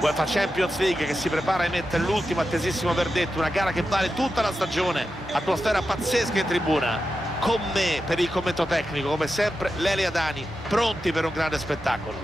UEFA Champions League che si prepara a emettere l'ultimo attesissimo verdetto, una gara che vale tutta la stagione, atmosfera pazzesca in tribuna. Con me per il commento tecnico, come sempre, Lelia Dani, pronti per un grande spettacolo.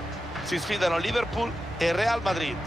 Si sfidano Liverpool e Real Madrid.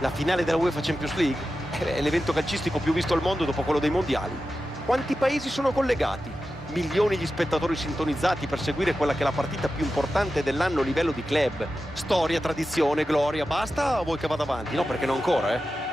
La finale della UEFA Champions League è l'evento calcistico più visto al mondo dopo quello dei mondiali. Quanti paesi sono collegati? Milioni di spettatori sintonizzati per seguire quella che è la partita più importante dell'anno a livello di club. Storia, tradizione, gloria, basta o vuoi che vada avanti? No, perché non ancora, eh?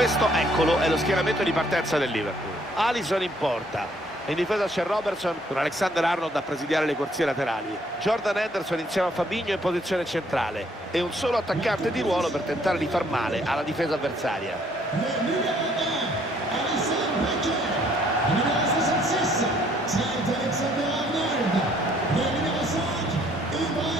Questo, eccolo, è lo schieramento di partenza del Liverpool. Alisson in porta. In difesa c'è Robertson con Alexander Arnold a presidiare le corsie laterali. Jordan Henderson insieme a Fabinho in posizione centrale. E un solo attaccante di ruolo per tentare di far male alla difesa avversaria.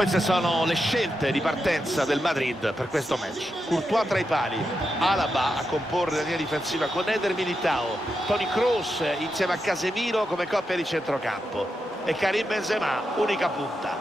Queste sono le scelte di partenza del Madrid per questo match. Courtois tra i pali, Alaba a comporre la linea difensiva con Eder Militao, Toni Kroos insieme a Casemiro come coppia di centrocampo e Karim Benzema, unica punta.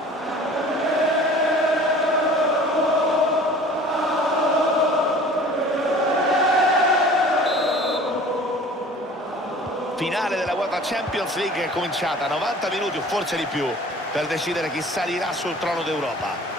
Finale della UEFA Champions League è cominciata, 90 minuti o forse di più per decidere chi salirà sul trono d'Europa.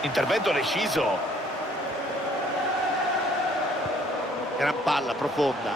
Intervento deciso. Gran palla profonda.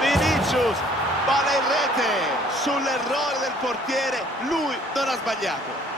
Vinicius, palla in rete. Sull'errore del portiere, lui non ha sbagliato.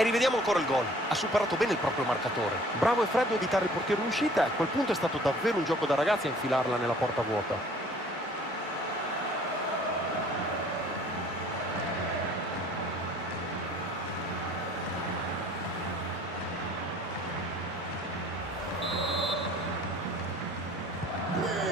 E rivediamo ancora il gol. Ha superato bene il proprio marcatore. Bravo e freddo a evitare il portiere in uscita e a quel punto è stato davvero un gioco da ragazzi a infilarla nella porta vuota.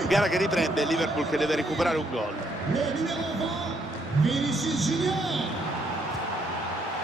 Gara che riprende, Liverpool che deve recuperare un gol.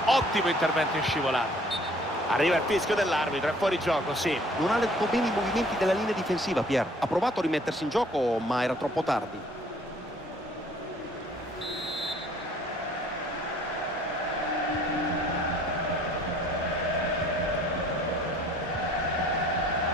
Ottimo intervento in scivolata. Arriva il fischio dell'arbitro, è fuori gioco, sì. Non ha letto bene i movimenti della linea difensiva Pier. Ha provato a rimettersi in gioco ma era troppo tardi.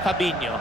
Fabigno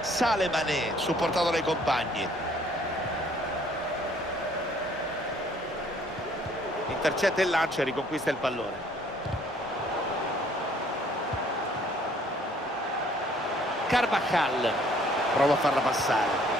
sale Manè supportato dai compagni intercetta il lancio e riconquista il pallone. Carvajal. Prova a farla passare.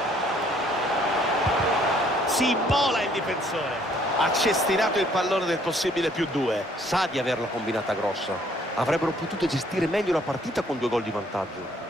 Si immola il difensore. Ha cestinato il pallone del possibile più due. Sa di averla combinata grossa. Avrebbero potuto gestire meglio la partita con due gol di vantaggio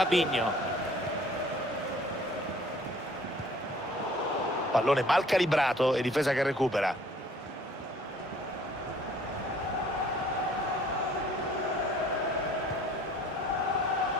Fabigno pallone mal calibrato e difesa che recupera.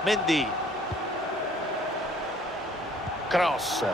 Mendy. Cross.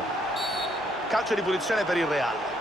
Calcio di punizione per il Real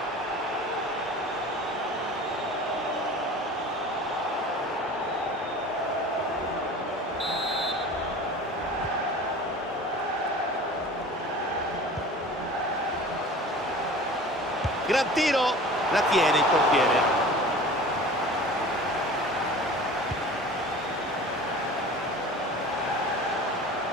gran tiro la tiene il portiere.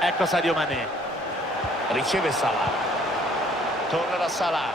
Ecco Sadio Mané. Riceve Salah. Torna da Salah.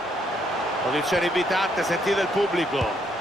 Posizione invitante sentite il pubblico.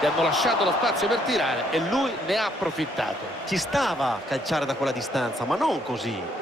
Gli hanno lasciato lo spazio per tirare e lui ne ha approfittato. Ci stava a calciare da quella distanza ma non così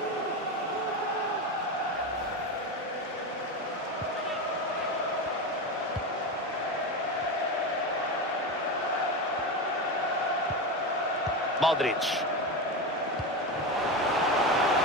Modric.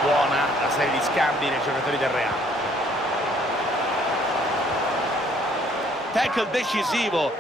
Buona la serie di scambi nei giocatori del Real. Tackle decisivo.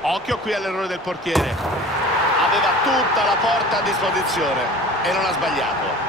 Occhio qui all'errore del portiere aveva tutta la porta a disposizione e non ha sbagliato.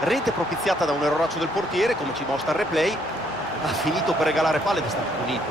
Rete propiziata da un erroraccio del portiere, come ci mostra il replay, ha finito per regalare palle ed è stato punito.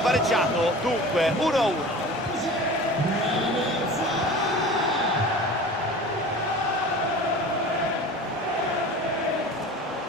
Hanno pareggiato dunque 1-1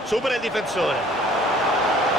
supera il difensore.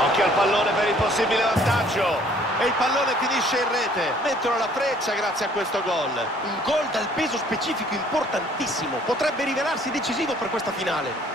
Occhio al pallone per il possibile vantaggio. E il pallone finisce in rete. Mettono la freccia grazie a questo gol. Un gol dal peso specifico importantissimo. Potrebbe rivelarsi decisivo per questa finale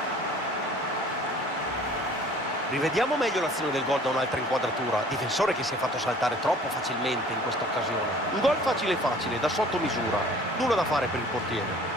Rivediamo meglio l'azione del gol da un'altra inquadratura. Difensore che si è fatto saltare troppo facilmente in questa occasione. Un gol facile facile, da sotto misura. Nulla da fare per il portiere.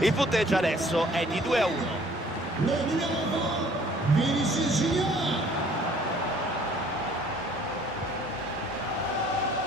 Il punteggio adesso è di 2 a 1.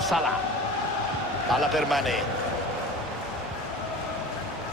Salah palla per Mané.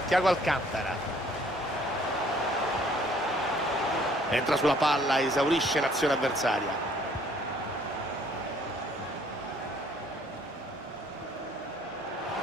Tiago Alcantara entra sulla palla esaurisce l'azione avversaria.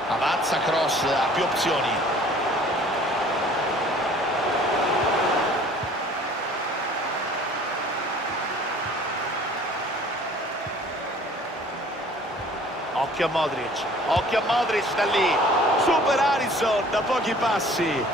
Avanza cross ha più opzioni Occhio a Modric, occhio a Modric da lì. Super Harrison da pochi passi.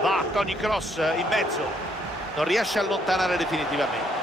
Va Tony Cross in mezzo. Non riesce a allontanare definitivamente.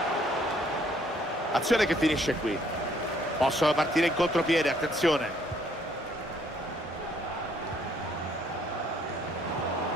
Azione che finisce qui. Possono partire in contropiede, attenzione.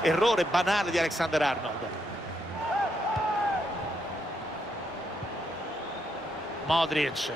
Errore banale di Alexander Arnold. Modric.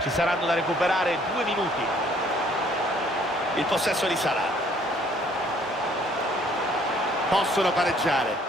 Ci saranno da recuperare due minuti. Il possesso di Salah. Possono pareggiare.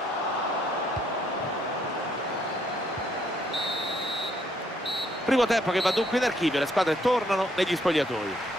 Primo tempo che va dunque in archivio le squadre tornano negli spogliatoi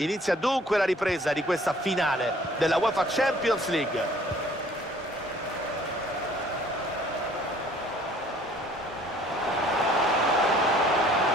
Inizia dunque la ripresa di questa finale della UEFA Champions League.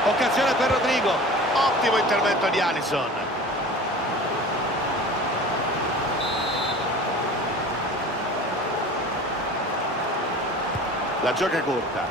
Occasione per Rodrigo. Ottimo intervento di Alisson. La gioca corta.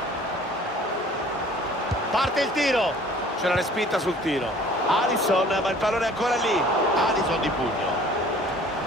Parte il tiro. C'è la respinta sul tiro. Alisson ma il pallone è ancora lì Alisson di pugno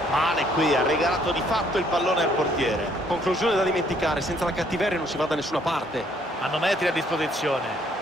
male qui ha regalato di fatto il pallone al portiere conclusione da dimenticare senza la cattiveria non si va da nessuna parte hanno metri a disposizione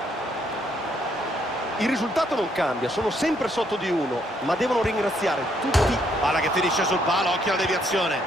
il risultato non cambia, sono sempre sotto di uno, ma devono ringraziare tutti. Palla che finisce sul palo, occhio alla deviazione.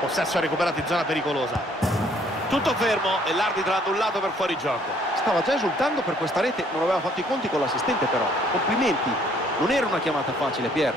Possesso recuperato in zona pericolosa. Tutto fermo e l'arbitro ha annullato per fuori gioco. Stava già esultando per questa rete, non aveva fatto i conti con l'assistente però. Complimenti, non era una chiamata facile, Pier.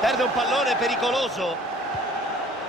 perde un pallone pericoloso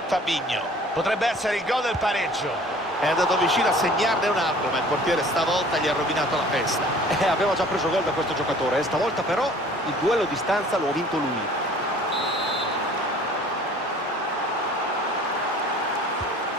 Fabigno potrebbe essere il gol del pareggio è andato vicino a segnarne un altro ma il portiere stavolta gli ha rovinato la festa. Eh, aveva già preso gol da questo giocatore eh. stavolta però il duello di stanza lo ha vinto lui.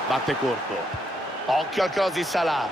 Batte corto. Occhio al cross di Salah.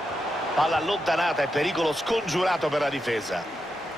Palla allontanata e pericolo scongiurato per la difesa.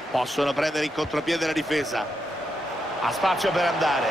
Possono prendere in contropiede la difesa. Ha spazio per andare.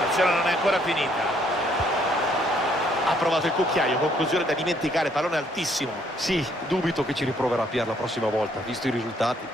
L'azione non è ancora finita ha provato il cucchiaio conclusione da dimenticare pallone altissimo. Sì, dubito che ci riproverà Pier la prossima volta visto i risultati.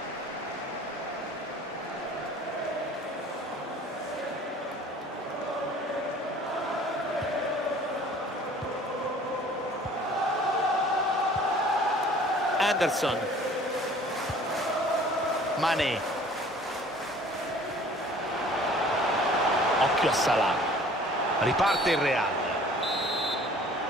Anderson. Mane. Occhio a Salah. Riparte il Real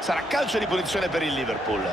sarà calcio di punizione per il Liverpool.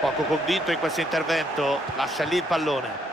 Poco convinto in questo intervento lascia lì il pallone.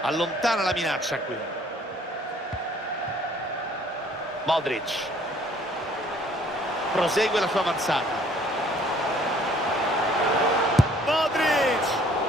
Allontana la minaccia qui. Modric. Prosegue la sua avanzata.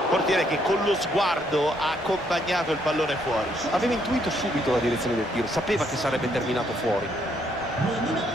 Portiere che con lo sguardo ha accompagnato il pallone fuori. Aveva intuito subito la direzione del tiro sapeva che sarebbe terminato fuori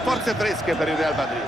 forze fresche per il Real Madrid.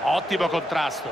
Ottimo contrasto.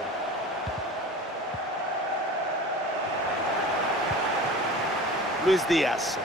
Luis Diaz.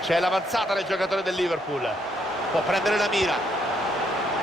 C'è l'avanzata del giocatore del Liverpool può prendere la mira.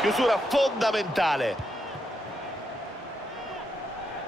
Chiusura fondamentale.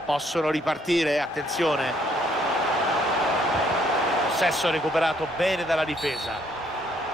Possono ripartire attenzione. Possesso recuperato bene dalla difesa.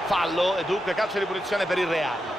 Fallo e dunque calcio di punizione per il Real.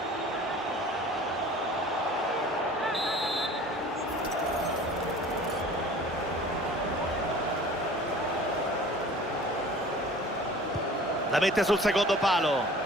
La mette sul secondo palo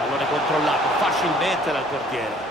pallone controllato facilmente dal portiere.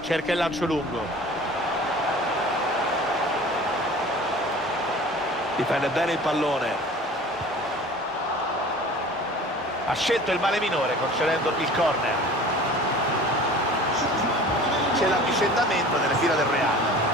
Cerca il lancio lungo. Difende bene il pallone. Ha scelto il male minore concedendo il corner. C'è l'avvicendamento nelle fila del Real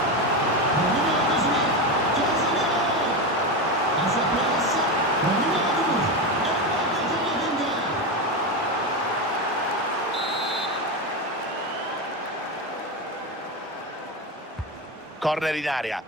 corner in aria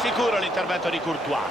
sicuro l'intervento di Courtois.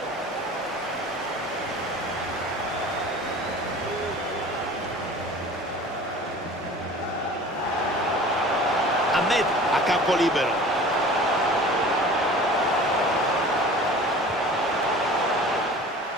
Ahmed a campo libero.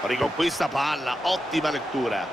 Riconquista palla ottima lettura.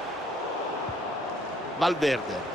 Valverde.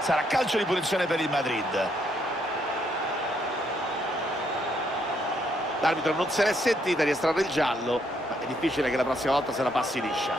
Sarà calcio di punizione per il Madrid l'arbitro non se l'è sentita di estrarre il giallo ma è difficile che la prossima volta se la passi liscia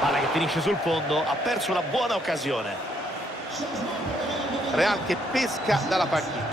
palla che finisce sul fondo ha perso una buona occasione Real che pesca dalla panchina.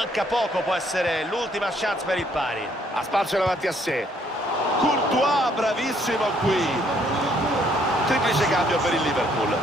Manca poco, può essere l'ultima chance per il pari. Ha spazio davanti a sé. Courtois, bravissimo qui. Triplice cambio per il Liverpool.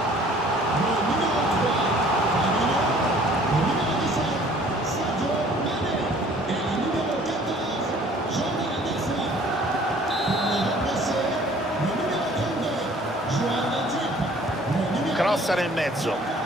Crossa nel mezzo.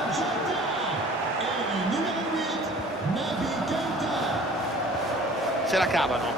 Se la cavano.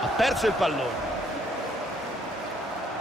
Ha perso il pallone.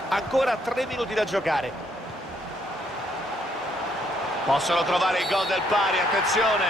Ancora tre minuti da giocare. Possono trovare il gol del pari attenzione.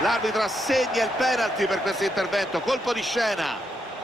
L'arbitro assegna il penalty per questo intervento colpo di scena.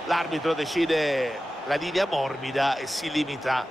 L'arbitro decide la linea morbida e si limita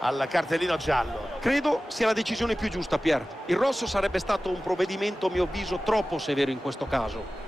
al cartellino giallo. Credo sia la decisione più giusta Pier. Il rosso sarebbe stato un provvedimento a mio avviso troppo severo in questo caso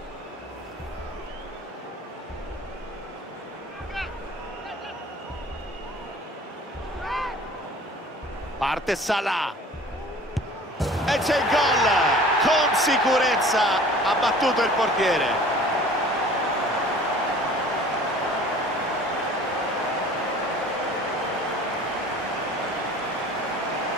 parte Salah. E c'è il gol. Con sicurezza ha battuto il portiere.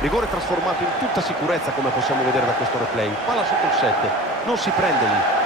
Rigore trasformato in tutta sicurezza come possiamo vedere da questo replay. Palla sotto il 7 non si prende lì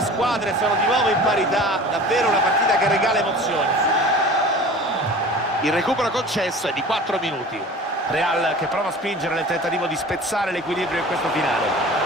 due squadre sono di nuovo in parità davvero una partita che regala emozioni. Il recupero concesso è di 4 minuti. Real che prova a spingere nel tentativo di spezzare l'equilibrio in questo finale.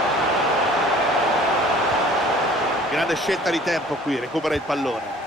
Grande scelta di tempo qui recupera il pallone.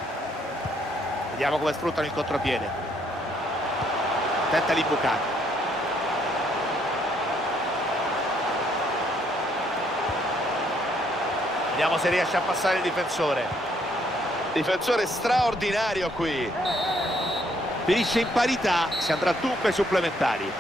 Vediamo come sfruttano il contropiede. Tenta l'imbucato Vediamo se riesce a passare il difensore. Difensore straordinario qui. Finisce in parità, si andrà dunque ai supplementari.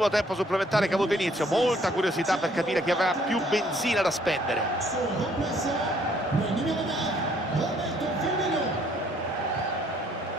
Primo tempo supplementare che ha avuto inizio, molta curiosità per capire chi aveva più benzina da spendere.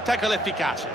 Tackle efficace.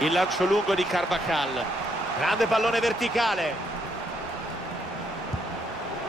Il lancio lungo di Carvajal. Grande pallone verticale.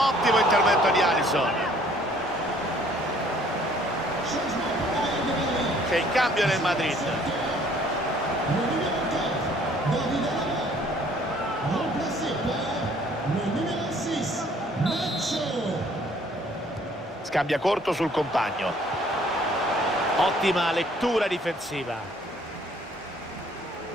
Ottimo intervento di Alisson. C'è il cambio nel Madrid. Scambia corto sul compagno. Ottima lettura difensiva.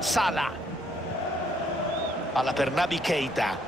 Sala alla per Nabi Keita.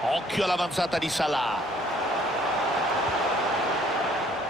Occhio all'avanzata di Salah.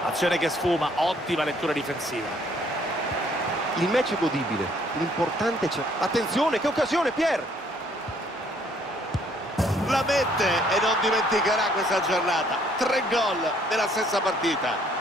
Azione che sfuma ottima lettura difensiva. Il match è godibile l'importante c'è. Attenzione che occasione Pier la mette e non dimenticherà questa giornata. Tre gol nella stessa partita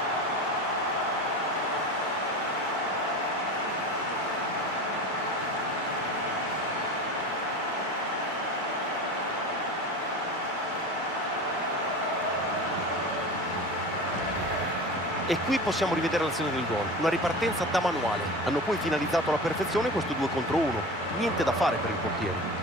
E qui possiamo rivedere l'azione del gol, una ripartenza da manuale. Hanno poi finalizzato alla perfezione questo 2 contro 1. Niente da fare per il portiere.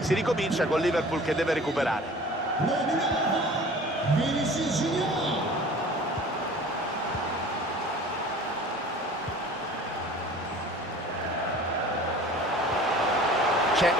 Si ricomincia con Liverpool che deve recuperare. C'è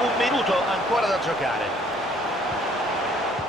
un minuto ancora da giocare.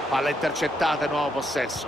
Palla intercettata nuovo possesso.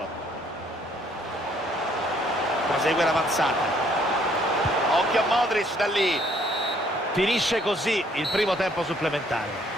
Prosegue l'avanzata. Occhio a Modric da lì. Finisce così il primo tempo supplementare.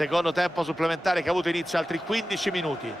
Secondo tempo supplementare che ha avuto inizio altri 15 minuti.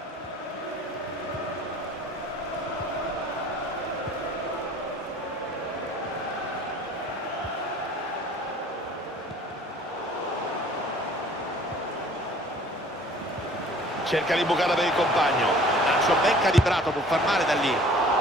Cerca di bucare per il compagno. Lancio ben calibrato, può far male da lì.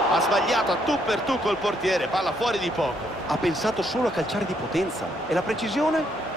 Ha sbagliato a tu per tu col portiere, palla fuori di poco. Ha pensato solo a calciare di potenza. E la precisione?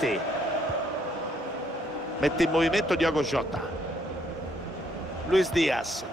Conate mette in movimento Diogo Jota. Luis Diaz.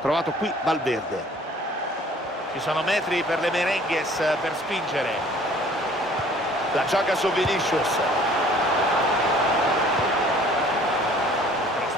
Trovato qui Valverde. Ci sono metri per le Merengues per spingere. La gioca su Vinicius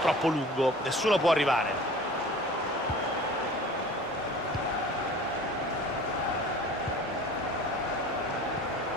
troppo lungo, nessuno può arrivare.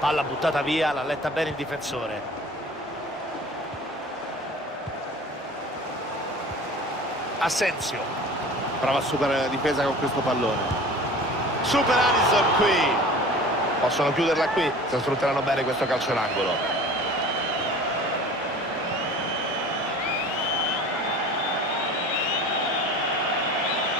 Palla buttata via, l'ha letta bene il difensore. Assenzio. Prova a superare la difesa con questo pallone. Super Alisson qui. Possono chiuderla qui se sfrutteranno bene questo calcio d'angolo.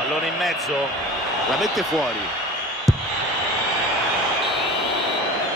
Pallone in mezzo. La mette fuori.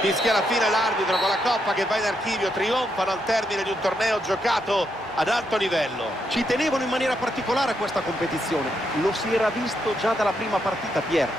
Fischia la fine l'arbitro con la coppa che va in archivio trionfano al termine di un torneo giocato ad alto livello. Ci tenevano in maniera particolare a questa competizione. Lo si era visto già dalla prima partita Pier.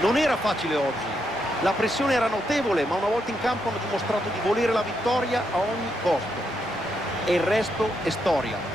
Non era facile oggi. La pressione era notevole ma una volta in campo hanno dimostrato di volere la vittoria a ogni costo. E il resto è storia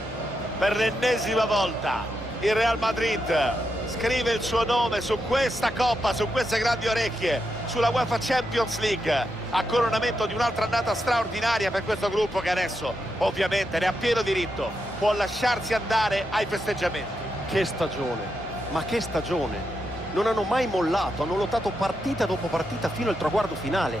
per l'ennesima volta il Real Madrid scrive il suo nome su questa coppa, su queste grandi orecchie, sulla UEFA Champions League, a coronamento di un'altra annata straordinaria per questo gruppo che adesso ovviamente ne ha pieno diritto, può lasciarsi andare ai festeggiamenti. Che stagione, ma che stagione! Non hanno mai mollato, hanno lottato partita dopo partita fino al traguardo finale,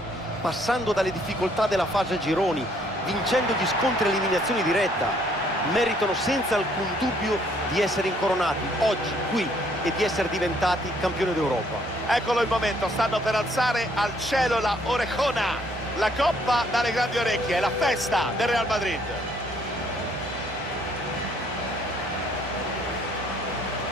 passando dalle difficoltà della fase gironi, vincendo gli scontri a eliminazione diretta, meritano senza alcun dubbio di essere incoronati oggi, qui, e di essere diventati campioni d'Europa. Eccolo il momento, stanno per alzare al cielo la Orecona, la coppa dalle grandi orecchie, la festa del Real Madrid.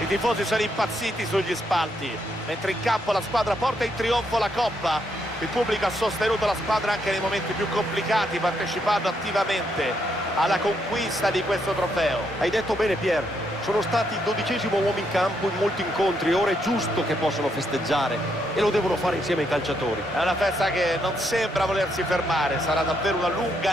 I tifosi sono impazziti sugli spalti, mentre in campo la squadra porta in trionfo la coppa. Il pubblico ha sostenuto la squadra anche nei momenti più complicati, partecipando attivamente alla conquista di questo trofeo. Hai detto bene Pier, sono stati il dodicesimo uomo in campo in molti incontri, ora è giusto che possano festeggiare e lo devono fare insieme ai calciatori. È una festa che non sembra volersi fermare, sarà davvero una lunga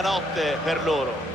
notte per loro.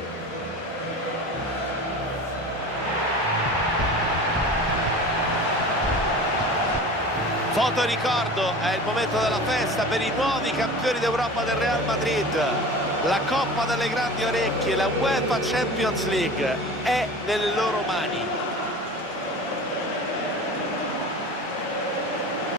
Foto e ricordo, è il momento della festa per i nuovi campioni d'Europa del Real Madrid la Coppa delle Grandi Orecchie, la UEFA Champions League è nelle loro mani.